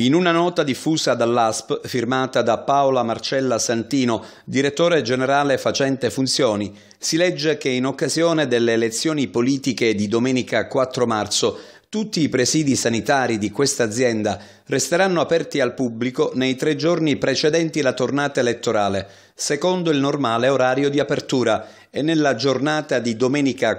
In una nota diffusa dall'ASP, firmata da Paola Marcella Santino, direttore generale facente funzioni, si legge che in occasione delle elezioni politiche di domenica 4 marzo tutti i presidi sanitari di questa azienda resteranno aperti al pubblico nei tre giorni precedenti la tornata elettorale, secondo il normale orario di apertura, e nella giornata di domenica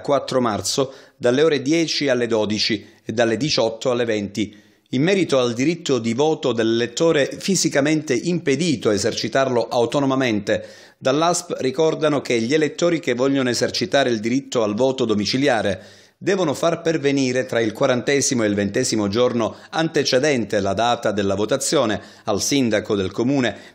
4 marzo dalle ore 10 alle 12 e dalle 18 alle 20 in merito al diritto di voto del lettore fisicamente impedito a esercitarlo autonomamente, dall'ASP ricordano che gli elettori che vogliono esercitare il diritto al voto domiciliare devono far pervenire tra il quarantesimo e il ventesimo giorno antecedente la data della votazione al sindaco del comune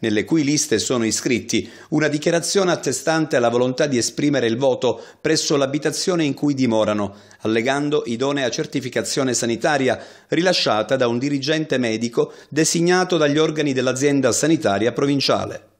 nelle cui liste sono iscritti una dichiarazione attestante la volontà di esprimere il voto presso l'abitazione in cui dimorano, allegando idonea certificazione sanitaria rilasciata da un dirigente medico designato dagli organi dell'azienda sanitaria provinciale.